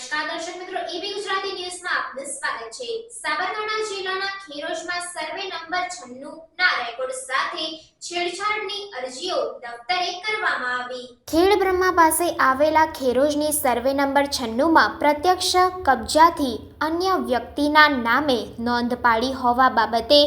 નમસ્કાર દર્શક મિત્રો એબી ગુજરાતી ન્યૂઝમાં આપનું સ્વાગત છે. સાબરકાંઠા જિલ્લાના ખેરોજમાં સર્વે નંબર 96 ના રેકોર્ડ સાથે છેડછાડની અરજીઓ દફતરે કરવામાં આવી. ખેડ બ્રહ્મા પાસે આવેલા ખેરોજની સર્વે નંબર છન્નુમાં પ્રત્યક્ષ કબજાથી અન્ય વ્યક્તિના નામે નોંધ પાડી હોવા બાબતે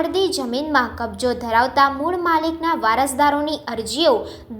અડધી જમીનમાં કબજો ધરાવતા મૂળ માલિકના વારસદારોની અરજીઓ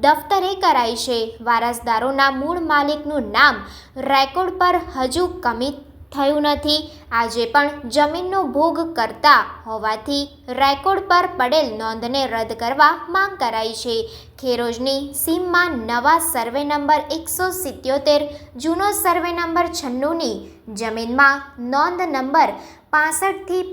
દફતરે કરાઈ છે. વારસદારોના મૂળ માલિકનું નામ રેકોર્ડ પર હજુ કમિટ થયું નથી. આજે પણ જમીનનો ભોગ કરતા હોવાથી રેકોર્ડ પર પડેલ નોંધને રદ કરવા માંગ કરાઈ છે. ખેરોજની સીમમાં નવા સર્વે નંબર એકસો સિત્યોતેર, જૂનો સર્વે નંબર છન્નુંની જમીનમાં નોંધ નંબર પાસઠથી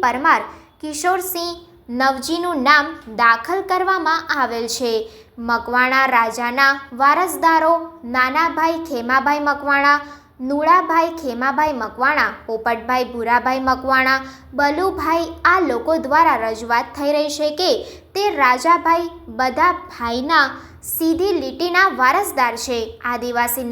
પરમાર કિશોરસિંહ નવજીનું નામ દાખલ કરવામાં આવેલ છે. મકવાણા રાજાના વારસદારો નાનાભાઈ ખેમાભાઈ મકવાણા નુળાભાઈ, ખેમાભાઈ મકવાણા, પોપટભાઈ, ભૂરાભાઈ મકવાણા, બલુભાઈ આ લોકો દ્વારા રજૂઆત થઈ રહી છે કે તે રાજાભાઈ બધા ભાઈના સીધી લીટીના વારસદાર છે. આદિવાસી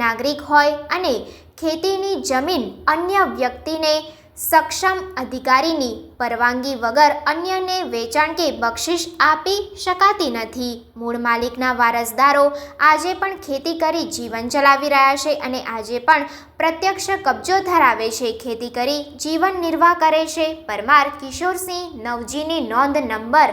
નાગરિક હોય અને ખેતીની જમીન અન્ય વ્યક્તિને સક્ષમ અધિકારીની પરવાનગી વગર અન્યને વેચાણ કે બક્ષિસ આપી શકાતી નથી. મૂળ માલિકના વારસદારો આજે પણ ખેતી કરી જીવન ચલાવી રહ્યા છે અને આજે પણ પ્રત્યક્ષ કબજો ધરાવે છે. ખેતી કરી જીવન નિર્વાહ કરે છે. પરમાર કિશોરસિંહ નવજીની નોંધ નંબર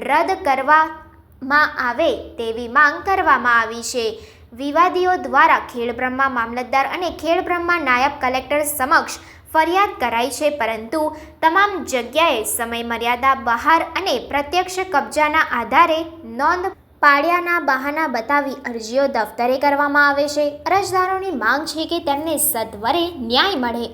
રદ કરવામાં આવે તેવી માંગ કરવામાં આવી છે. વિવાદીઓ દ્વારા ખેડબ્રહ્મા મામલતદાર અને ખેડબ્રહ્મા નાયબ કલેક્ટર સમક્ષ ફરિયાદ કરાઈ છે પરંતુ તમામ જગ્યાએ સમય મર્યાદા બહાર અને પ્રત્યક્ષ કબજાના આધારે નોંધ પાડ્યાના બહાના બતાવી અરજીઓ દફતરે કરવામાં આવે છે. અરજદારોની માંગ છે કે તેમને સત્વરે ન્યાય મળે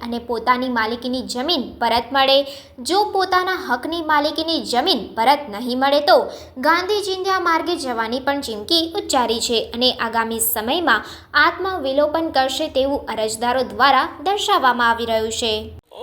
અને પોતાની માલિકીની જમીન પરત મળે. જો પોતાના હકની માલિકીની જમીન પરત નહીં મળે તો ગાંધી માર્ગે જવાની પણ ચીમકી ઉચ્ચારી છે અને આગામી સમયમાં આત્મવિલોપન કરશે તેવું અરજદારો દ્વારા દર્શાવવામાં આવી રહ્યું છે.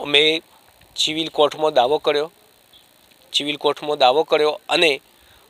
અમે સિવિલ કોર્ટમાં દાવો કર્યો. સિવિલ કોર્ટમાં દાવો કર્યો અને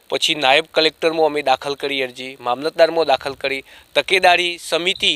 પછી નાયબ કલેક્ટરમાં અમે દાખલ કરી અરજી, મામલતદારમાં દાખલ કરી, તકેદારી સમિતિ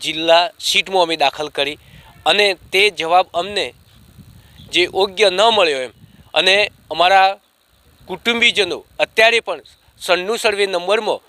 જિલ્લા સીટમાં અમે દાખલ કરી અને તે જવાબ અમને જે યોગ્ય ન મળ્યો એમ અને અમારા કુટુંબીજનો અત્યારે પણ સન્નુ સર્વે નંબરમાં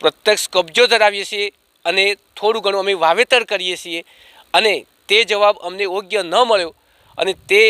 પ્રત્યક્ષ કબજો ધરાવીએ છીએ અને થોડું ઘણું અમે વાવેતર કરીએ છીએ અને તે જવાબ અમને યોગ્ય ન મળ્યો અને તે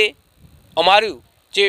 અમારું જે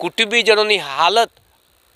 કુટુંબીજનોની હાલત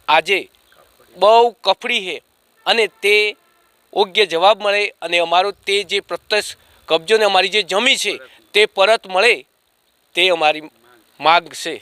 આજે બહુ કફડી છે અને તે યોગ્ય જવાબ મળે અને અમારો તે જે પ્રત્યક્ષ કબજો ને અમારી જે જમી છે તે પરત મળે તે અમારી માગ છે.